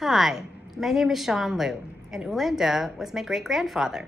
Hi, my name is Shan Liu, and Wu Lien-teh was my great grandfather.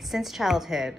Since childhood,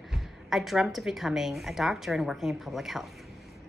I dreamt of becoming a doctor and working in public health.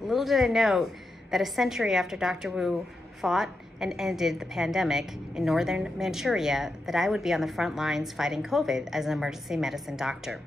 Little did I know that a century after Dr. Wu fought and ended the pandemic in northern Manchuria, that I would be on the front lines fighting COVID as an emergency medicine doctor.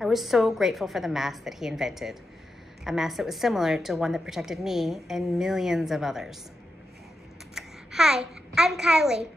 I was so grateful for the mask that he invented, a mask that was similar to one that protected me and millions of others. Hi, I'm Kylie.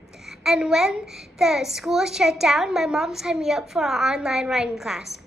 And when the school shut down, my mom signed me up for an online writing class.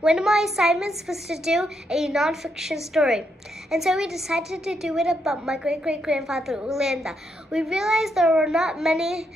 One of my assignments was to do a nonfiction story. And so we decided to do it about my great great grandfather, Wu Lien-teh. We realized there were not many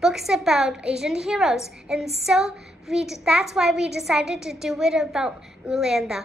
books about Asian heroes. And so we, that's why we decided to do it about Wu Lien-teh.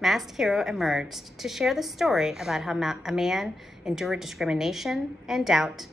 Masked Hero emerged to share the story about how a man endured discrimination and doubt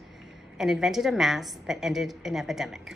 and invented a mask that ended an epidemic.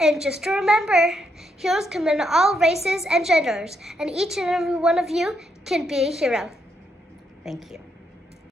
And just to remember, heroes come in all races and genders, and each and every one of you can be a hero. Thank you.